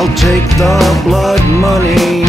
I'll take the blood money.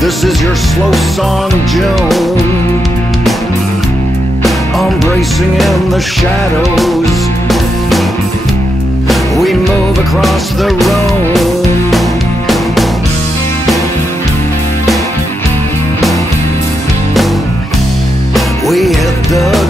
This is your slow song, June. Embracing in the shadows. We move across the Rhone. We hit the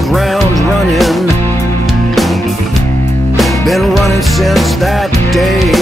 since that day.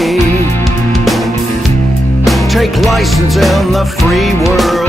Take license in the free world.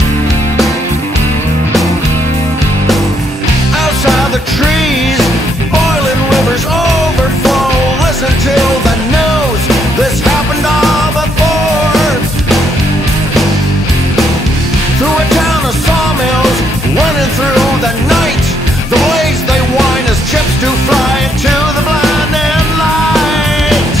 Do fly into the blinding lights.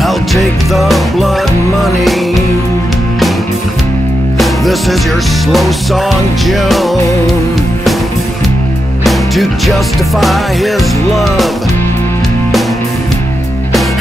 I'll take the blood money. This is your slow song, June. To justify his love,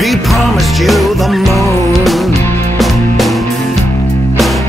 he promised you the moon.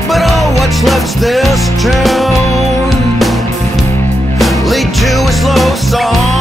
But oh, what's left's this tune? Lead to a slow song,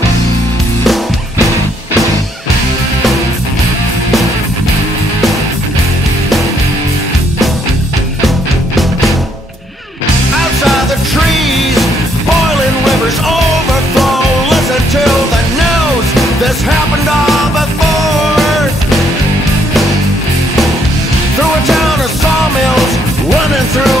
through